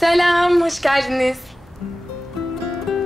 Selam, hoş geldiniz.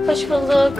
Hoş bulduk.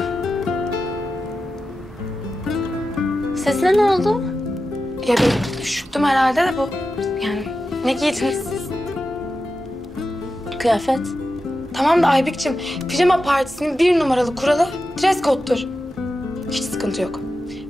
Sesine ne oldu? Ya bir üşüttüm herhalde de bu. Yani ne giydiniz siz? Kıyafet. Tamam da Aybik'cim, pijama partisinin bir numaralı kuralı dress code'dur. Hiç sıkıntı yok.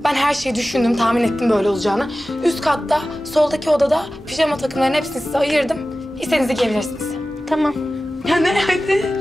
Ben her şeyi düşündüm, tahmin ettim böyle olacağını. Üst katta, soldaki odada pijama takımlarının hepsini size ayırdım. İstediğinizi giyebilirsiniz. Tamam. Ya ne hadi?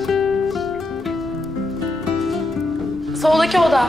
Soldaki oda.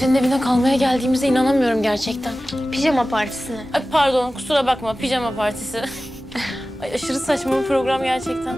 Senin evine kalmaya geldiğimize inanamıyorum gerçekten. Pijama partisine. Ay pardon kusura bakma pijama partisi. Ay aşırı saçma bir program gerçekten.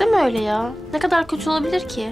Değil mi öyle ya? Ne kadar kötü olabilir ki?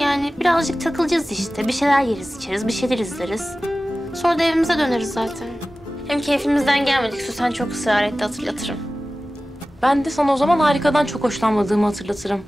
Yani birazcık takılacağız işte. Bir şeyler yeriz içeriz, bir şeyler izleriz. Sonra da evimize döneriz zaten. Hem keyfimizden gelmedik. Süsen çok ısrar etti hatırlatırım. Ben de sana o zaman harikadan çok hoşlanmadığımı hatırlatırım.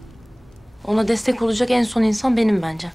Ona destek olacak en son insan benim bence.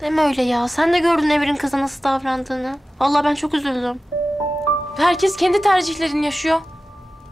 Deme öyle ya. Sen de gördün Emir'in kıza nasıl davrandığını. Vallahi ben çok üzüldüm. Herkes kendi tercihlerini yaşıyor.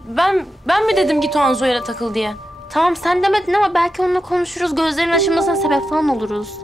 Ben ben mi dedim git o Anzo'ya takıl diye? Tamam sen demedin ama belki onunla konuşuruz. Gözlerin açılmasına sebep falan oluruz.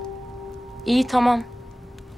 İyi tamam.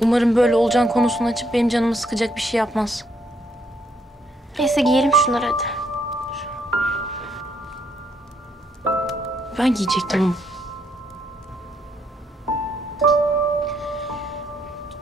Umarım böyle olacağın konusunu açıp benim canımı sıkacak bir şey yapmaz. Neyse giyelim şunları hadi. Ben giyecektim onu.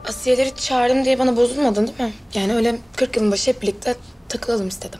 Asiyeleri çağırdım diye bana bozulmadın değil mi? Yani öyle 40 yılın başı hep birlikte takılalım istedim.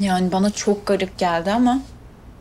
Yani bana çok garip geldi ama...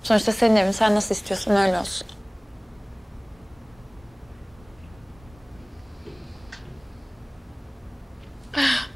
Sonuçta senin evin. Sen nasıl istiyorsan öyle olsun.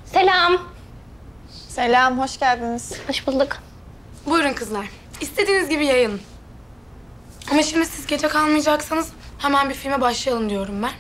Selam. Selam, hoş geldiniz. Hoş bulduk. Buyurun kızlar. İstediğiniz gibi yayın. Ama şimdi siz gece kalmayacaksanız hemen bir filme başlayalım diyorum ben.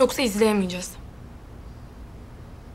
Yoksa izleyemeyeceğiz.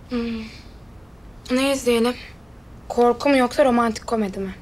Hmm. Ne izleyelim? Korku mu yoksa romantik komedi mi?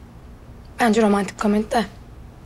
Bence romantik komedi de.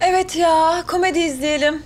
Evet ya, komedi izleyelim.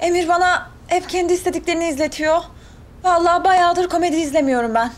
Emir bana hep kendi istediklerini izletiyor. Vallahi bayağıdır komedi izlemiyorum ben.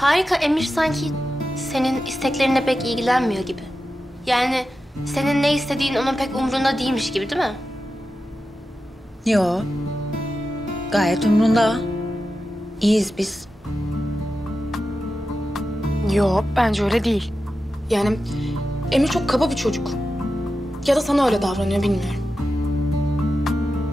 Harika Emir sanki senin isteklerine pek ilgilenmiyor gibi. Yani senin ne istediğin onun pek umrunda değilmiş gibi değil mi? Yo. Gayet umrunda. İyiyiz biz. Yok bence öyle değil. Yani Emir çok kaba bir çocuk. Ya da sana öyle davranıyor bilmiyorum.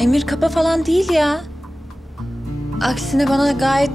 Emir kapa falan değil ya. Aksine bana gayet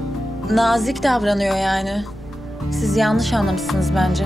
nazik davranıyor yani. Siz yanlış anlamışsınız bence.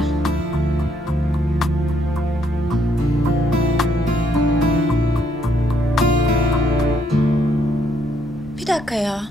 Bir dakika ya.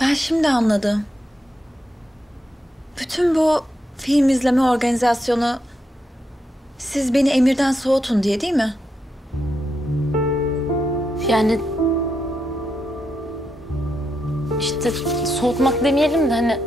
Ben şimdi anladım. Bütün bu film izleme organizasyonu siz beni Emir'den soğutun diye değil mi? Yani işte soğutmak demeyelim de hani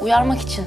uyarmak için.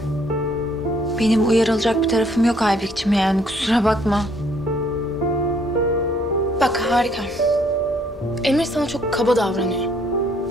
Benim uyarılacak bir tarafım yok Aybik'cim yani kusura bakma. Bak harika. Emir sana çok kaba davranıyor.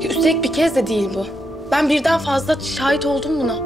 Üstelik bir kez de değil bu. Ben birden fazla şahit oldum buna.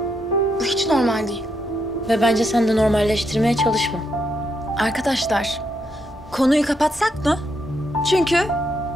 Bu hiç normal değil. Ve bence sen de normalleştirmeye çalışma. Arkadaşlar konuyu kapatsak mı? Çünkü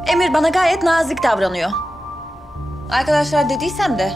Emir bana gayet nazik davranıyor. Arkadaşlar dediysem de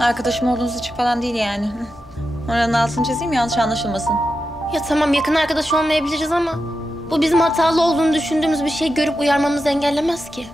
arkadaşım olduğunuz için falan değil yani. Oranın altını çizeyim yanlış anlaşılmasın. Ya tamam yakın arkadaş olmayabiliriz ama bu bizim hatalı olduğunu düşündüğümüz bir şey görüp uyarmamızı engellemez ki.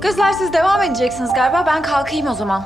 Kızlar siz devam edeceksiniz galiba ben kalkayım o zaman.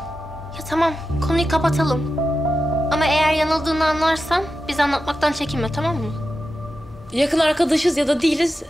Ya tamam konuyu kapatalım. Ama eğer yanıldığını anlarsan bize anlatmaktan çekinme tamam mı? Yakın arkadaşız ya da değiliz.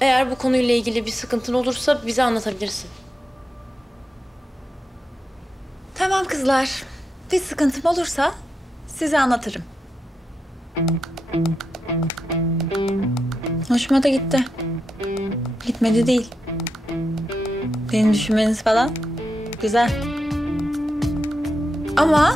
Eğer bu konuyla ilgili bir sıkıntın olursa bize anlatabilirsin. Tamam kızlar. Bir sıkıntım olursa size anlatırım. Hoşuma da gitti. Gitmedi değil. Beni düşünmeniz falan güzel. Ama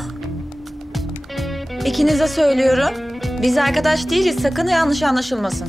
ikinize söylüyorum. Biz arkadaş değiliz. Sakın yanlış anlaşılmasın.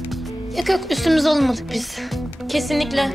Yok yok üstümüze olmadık biz. Kesinlikle.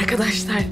Arkadaşlar,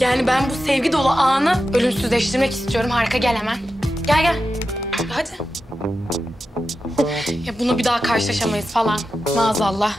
yani ben bu sevgi dolu anı ölümsüzleştirmek istiyorum. Harika gel hemen. Gel gel. Hadi. ya bunu bir daha karşılaşamayız falan. Maazallah.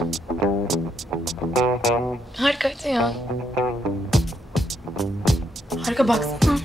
Harika hadi ya. Harika baksana.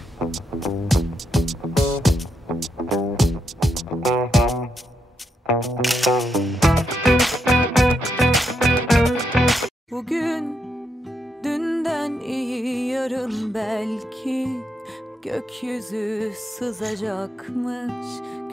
Gökyüzü sızacakmış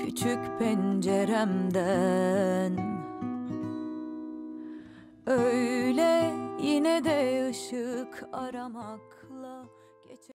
küçük penceremden. Öyle yine de ışık aramakla